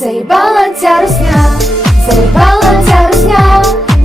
Заїбала ця русня, заїбала ця русня,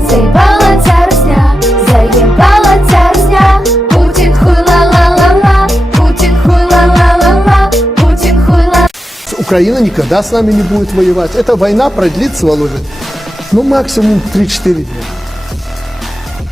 заїбала ця русня, заїбала ця русня. Путін хуй ла ла ла ла, Путін хуй ла ла ла ла, Путін хуй ла Украина никогда с нами не будет воевать. Эта война продлится, Володя, ну максимум 3-4 дня.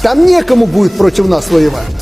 Там некому будет против нас воевать.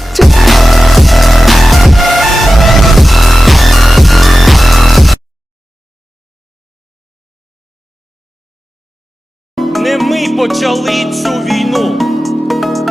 Не ми почали цю війну,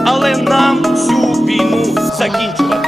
але нам цю війну закінчувати.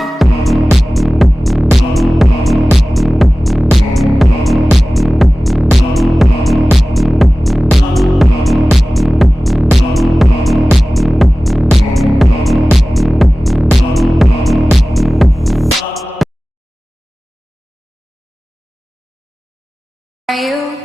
Are you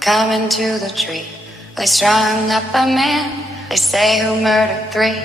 coming to the tree? They strung up a man, they say who murdered three.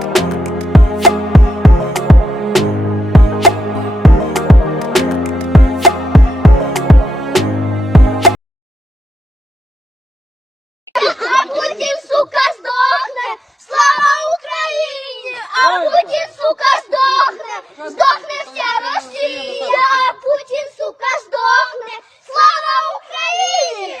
Путін, сука, здохне! Слава Україні! А Путін, сука, здохне! Здохне вся Росія! А Путін, сука, здохне! Слава Україні!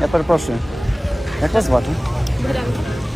Я перепрошую. Як вас звати?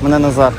Мене Назар.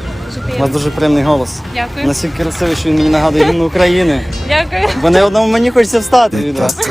У вас дуже приємний голос. Дякую. Настільки красивий, що він мені нагадує гімн України. Дякую. Бо не одному мені хочеться встати від вас.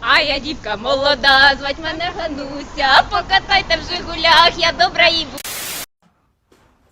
А я дівка молода, звать мене Гануся. Покатайте в Жигулях, я добра їй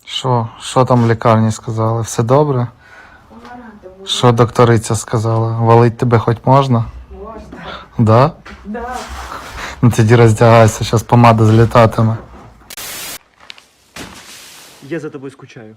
Що? Що там в лікарні сказали? Все добре? Що докториця сказала? Валить тебе хоч можна? Можна. Да? Да. Ну тоді роздягайся, зараз помада злітатиме. Я за тобою скучаю.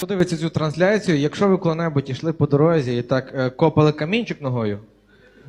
Подивіться цю трансляцію. Якщо ви коли-небудь йшли по дорозі і так е, копали камінчик ногою,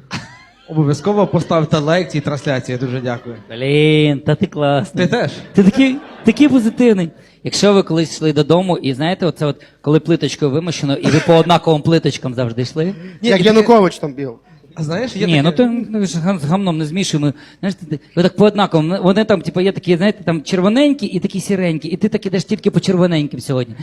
обов'язково поставте лайк цій трансляції. Дуже дякую. Блін, та ти класний. Ти теж? Ти такий, такий позитивний. Якщо ви колись йшли додому, і знаєте, оце от коли плиточкою вимощено, і ви по однаковим плиточкам завжди йшли. Ні, Як Янукович там бігав. А знаєш, є Ні, таке... ну то ну, ж з гамном не змішуємо. Знаєш, ти, ти- ви так по однаковому. Вони там, типу, є такі, знаєте, там червоненькі і такі сіренькі, і ти так ідеш тільки по червоненьким сьогодні.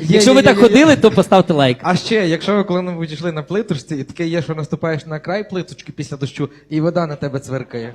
Якщо є, ви є, так є, є. ходили, то поставте лайк. А ще, якщо ви коли-небудь йшли на плиточці, і таке є, що наступаєш на край плиточки після дощу, і вода на тебе цвиркає.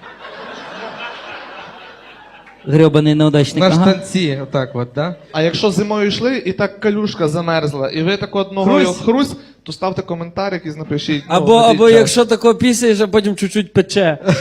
Грьобаний неудачник. На Ага. штанці, отак от, да? А якщо зимою йшли і так калюшка замерзла, і ви так от ногою Хрусь. хрусь, то ставте коментар якийсь напишіть. ну, Або, напишіть або час. якщо тако пісяєш, а потім чуть-чуть пече.